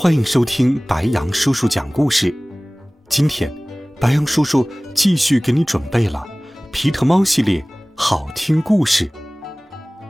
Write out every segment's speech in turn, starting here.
欢迎收听白羊叔叔讲故事。今天，白羊叔叔继续给你准备了皮特猫系列好听故事，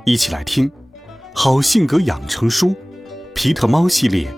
一起来听《好性格养成书》皮特猫系列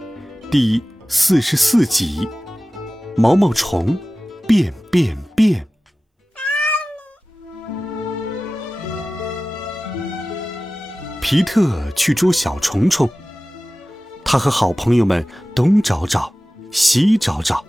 第四十四集《毛毛虫变变变》。皮特去捉小虫虫。他和好朋友们东找找，西找找，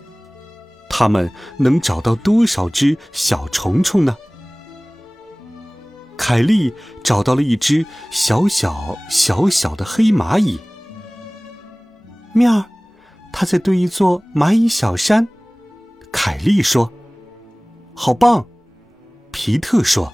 他们能找到多少只小虫虫呢？凯莉找到了一只小小小小的黑蚂蚁。喵，它在堆一座蚂蚁小山。凯莉说：“好棒。”皮特说：“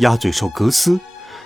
鸭嘴兽格斯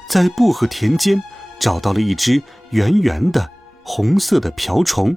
在薄荷田间。”找到了一只圆圆的红色的瓢虫，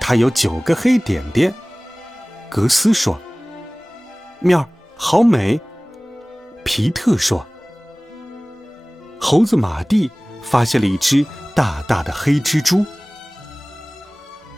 它有九个黑点点。格斯说：“面好美。”皮特说：“猴子马蒂发现了一只大大的黑蜘蛛，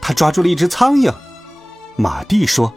他抓住了一只苍蝇。”马蒂说：“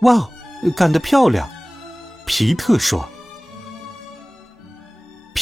哇，干得漂亮！”皮特说。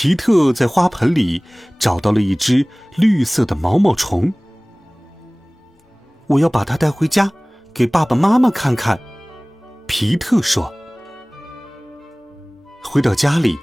皮特在花盆里找到了一只绿色的毛毛虫，我要把它带回家给爸爸妈妈看看。皮特说：“回到家里，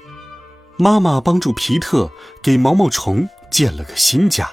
妈妈帮助皮特给毛毛虫建了个新家。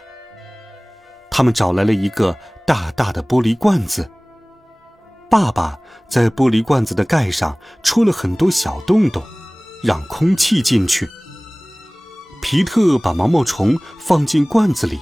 他们找来了一个大大的玻璃罐子，爸爸在玻璃罐子的盖上戳了很多小洞洞，让空气进去。”皮特把毛毛虫放进罐子里。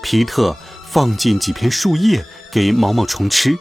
皮特放进几片树叶给毛毛虫吃，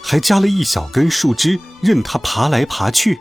还加了一小根树枝，任它爬来爬去。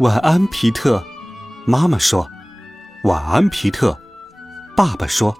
晚安，皮特。妈妈说：“晚安，皮特。”爸爸说：“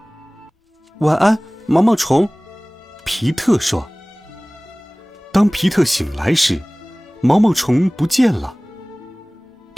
晚安，毛毛虫。”皮特说：“当皮特醒来时，毛毛虫不见了。”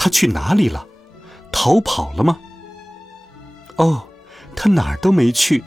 他去哪里了？逃跑了吗？哦，他哪儿都没去。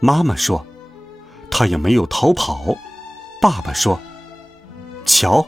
妈妈说，他也没有逃跑。爸爸说，瞧，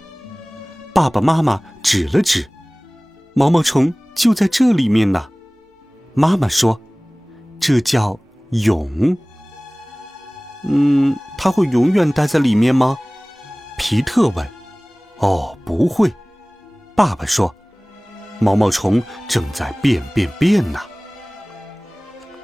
爸爸妈妈指了指，毛毛虫就在这里面呢。妈妈说，这叫蛹。嗯，它会永远待在里面吗？皮特问。哦，不会。爸爸说。毛毛虫正在变变变呢，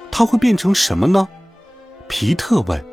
它会变成什么呢？皮特问。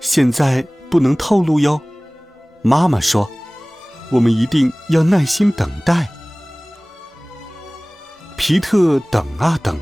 现在不能透露哟，妈妈说，我们一定要耐心等待。皮特等啊等，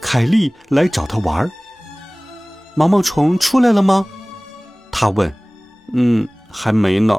凯莉来找他玩儿。毛毛虫出来了吗？他问。嗯，还没呢。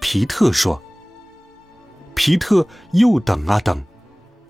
皮特说。皮特又等啊等，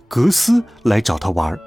格斯来找他玩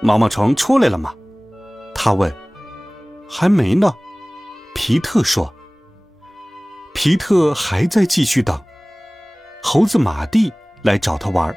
毛毛虫出来了吗？他问。还没呢。皮特说。皮特还在继续等。猴子马蒂来找他玩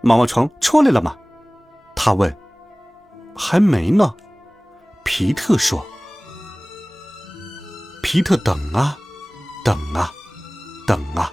毛毛虫出来了吗？他问。还没呢。皮特说。皮特等啊，等啊，等啊。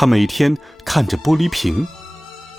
他每天看着玻璃瓶，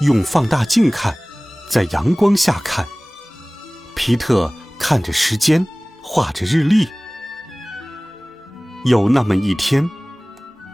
用放大镜看，在阳光下看。皮特看着时间，画着日历。有那么一天，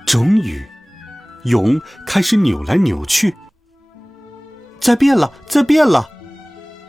终于，蛹开始扭来扭去。在变了，在变了，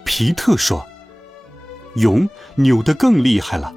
皮特说。蛹扭得更厉害了，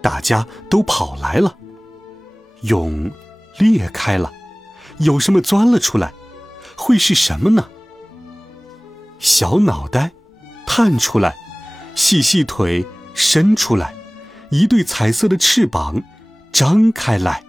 大家都跑来了。蛹裂开了。有什么钻了出来？会是什么呢？小脑袋，探出来，细细腿伸出来，一对彩色的翅膀张开来。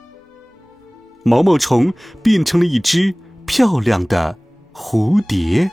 毛毛虫变成了一只漂亮的蝴蝶。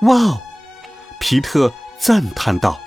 哇哦！皮特赞叹道。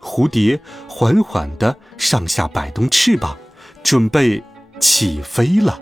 蝴蝶缓缓地上下摆动翅膀，准备起飞了。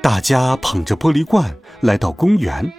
大家捧着玻璃罐来到公园，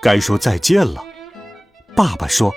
该说再见了。爸爸说。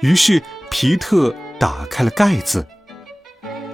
于是皮特打开了盖子，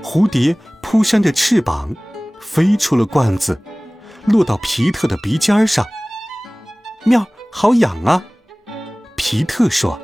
蝴蝶扑扇着翅膀，飞出了罐子，落到皮特的鼻尖上。喵，好痒啊！皮特说。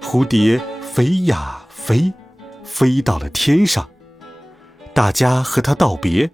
蝴蝶飞呀飞，飞到了天上。大家和它道别，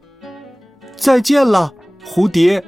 再见了，蝴蝶。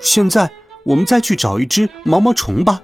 现在我们再去找一只毛毛虫吧，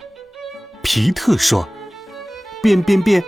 皮特说。变变变，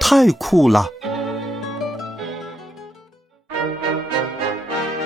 太酷了！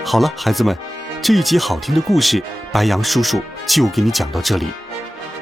好了，孩子们，这一集好听的故事，白羊叔叔就给你讲到这里。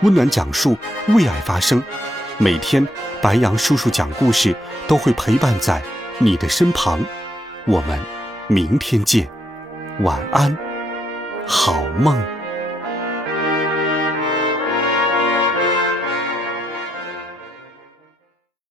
温暖讲述，为爱发声。每天，白羊叔叔讲故事都会陪伴在你的身旁。我们明天见，晚安，好梦。